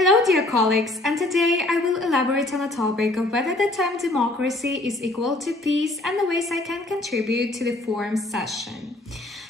Hello dear colleagues and today I will elaborate on the topic of whether the term democracy is equal to peace and the ways I can contribute to the forum session.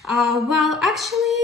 Uh, well, actually,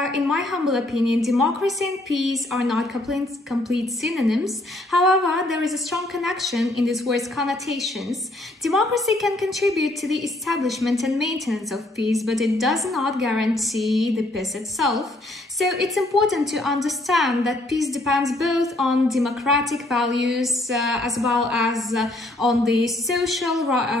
my humble opinion, democracy and peace are not complete, complete synonyms. However, there is a strong connection in these words' connotations. Democracy can contribute to the establishment and maintenance of peace, but it does not guarantee the peace itself. So it's important to understand that peace depends both on democratic values uh, as well as uh, on the social uh,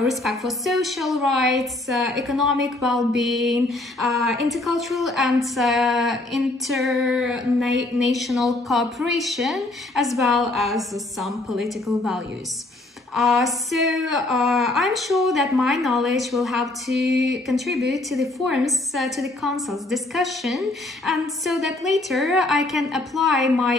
respect for social rights, uh, economic well-being, uh, intercultural and uh, international cooperation, as well as some political values. Uh, so uh, I'm sure that my knowledge will help to contribute to the forums, uh, to the council's discussion, and so that later I can apply my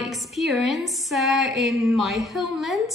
experience uh, in my homeland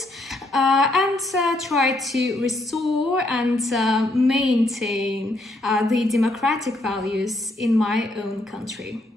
uh, and uh, try to restore and maintain the democratic values in my own country.